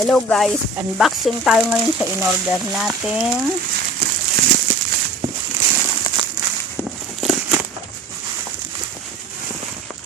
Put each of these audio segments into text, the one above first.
Hello guys, unboxing tayo ngayon sa in-order natin.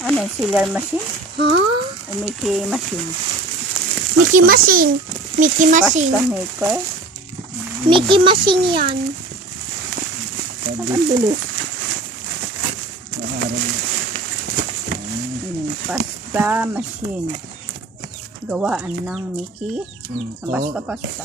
Ano yung sealer machine? Huh? O Mickey machine? Mickey Machine. Mickey Machine. Pasta maker? Mickey Machine yan. Ang bilis. Hmm, pasta machine. Gawaan ng Mickey. Mm, Basta-basta.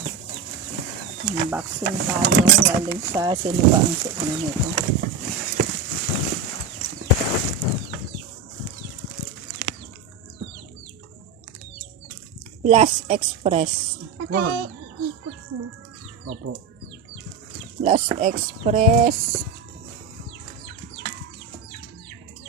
Unboxing tayo. Galing sa sino ba ang sa ano nito? Plus Express. Mo. Opo. Plus Express.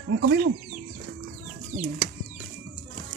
Ang kamay mo. Ayan.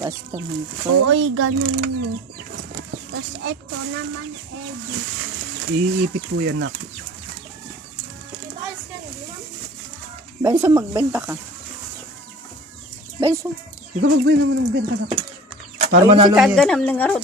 Pasta maker. Uy, ganun mo. Tapos ito naman, Eddie. Iipit po yan, nak. Benso, magbenta ka. Benso. Ikaw magbay naman ng benta, nak. Para si manalo ang, kaganam ng arod.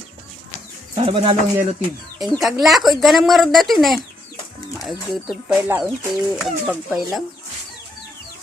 para manalo ang yellow team. Ing kagla ko, iganam nga arod natin eh. Maagutod pa ilaon ti agbag pa ilang.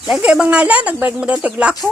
Lang kayo mga ala, nagbayag mo dito glako.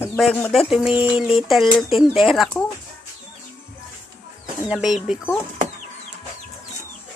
Nagbayag mo dito may little tindera ko. Na baby ko.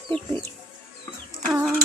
Pipi. Ah.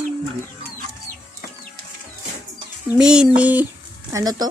mini, ano to?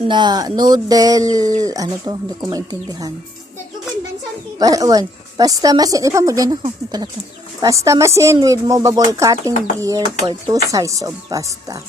Na noodle, ano to? Hindi ko maintindihan. Din. Pa, awan, pasta machine, ipa mo din ako, talaga. Pasta machine with movable cutting gear for two size of pasta.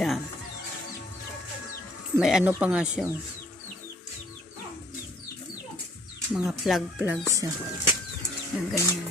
Yan. May ano pa nga siya. oh. Mga plug-plug siya. Yan, ganyan.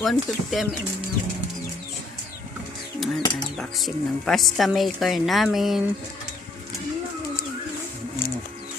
150 ml ng Yan, unboxing ng pasta maker namin.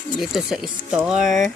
Dito sa store.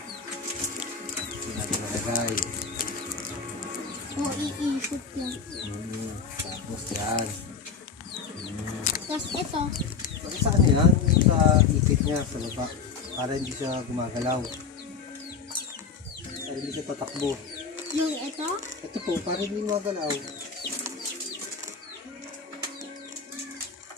O, i-shoot yan. Mm, tapos yan. Tapos ito. Saan yan? Sa ipit niya, sa baba. Para hindi siya gumagalaw. Para hindi siya tatakbo. Yung ito. Ito po, para hindi gumagalaw.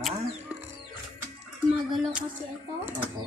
Ha? Magalaw kasi ito. Opo.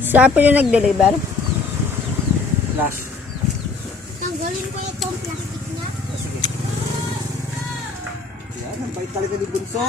Siya po yung nag-deliver. Flash. Tanggalin ko itong plastic niya. Ah, sige. Yan, ang bait talaga ni Bunso.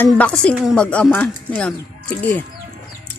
Unboxing ang mag-ama. Yan. Sige.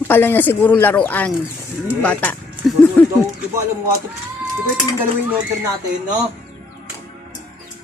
Akala niya siguro laruan. Yung Bata. Di ba alam mo nga ito? Di ba ito yung dalawang order natin, no?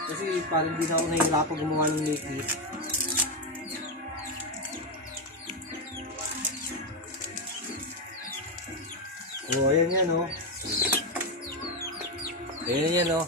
Kasi parang hindi na ako nahihirapan gumawa ng Mickey. Oh, ayan yan, oh. Ayan yan, oh.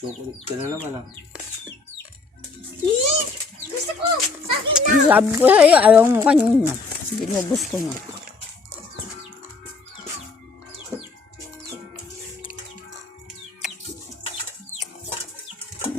Chocolate ka na naman, ah. Eh, gusto ko. Sa akin na. Sabi ko sa'yo, ayaw mo kanina. Binubos ko na.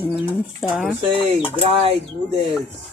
Mm, sa Jose, dried noodles.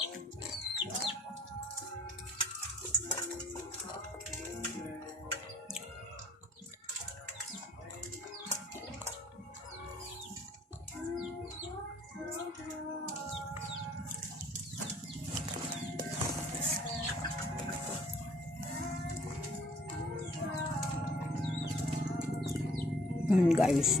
Mm, guys.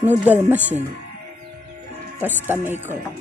Noodle machine. Pasta maker. Mo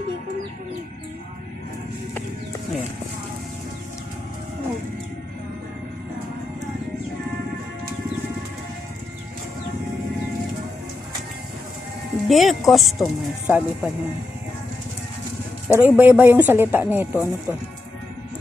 hindi ko. Ayan. Dear customer, sabi pa niya. Pero iba-iba yung salita nito. Ano to?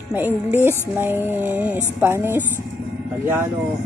May English, may Spanish. Italiano.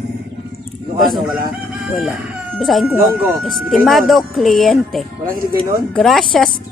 Yung ano, wala. Wala. Basahin ko. Longo. Estimado cliente. Walang hiligay nun? Gracias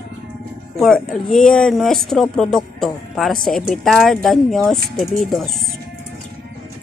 por year nuestro producto para sa evitar daños debidos.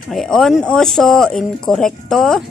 May on uso incorrecto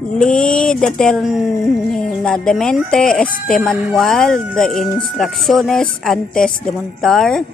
li determinadamente este manual de instrucciones antes de montar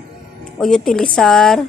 o utilizar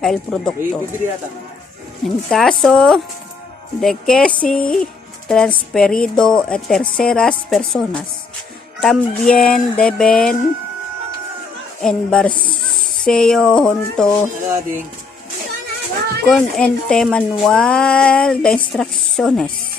el producto. En caso de que si transferido a terceras personas, también deben envarseo junto Ano ading? con ente manual de instrucciones.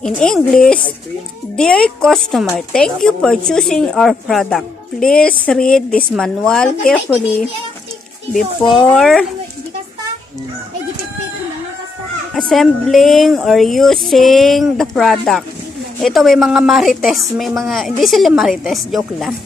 In English. Dear customer, thank you for choosing our product. Please read this manual carefully before assembling or using the product. Ito may mga marites, may mga, hindi sila marites, joke lang.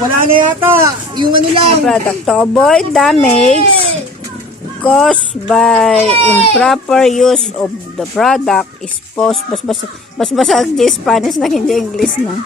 Wala na yata! Yung ano lang! product to avoid damage caused by improper use of the product is post bas bas bas bas di Spanish na hindi English na.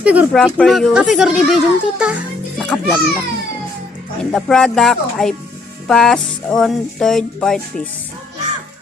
Figure proper use. Kapigor di video tita. Naka-vlog na. In the product I pass on third parties.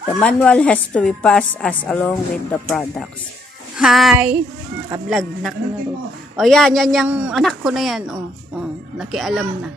The manual has to be passed as along with the products. Hi! Naka-vlog na. O yan, yan yung anak ko na yan. O, o nakialam na.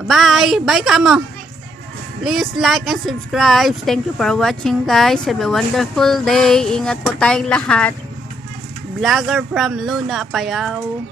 Bye! Bye ka mo! Please like and subscribe. Thank you for watching guys. Have a wonderful day. Ingat po tayong lahat. Vlogger from Luna, Apayao.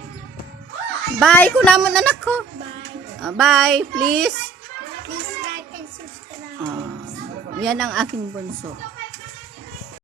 Bye ko naman anak ko. Bye. Ah, bye, please. Please like and subscribe. Ah, yan ang aking bunso.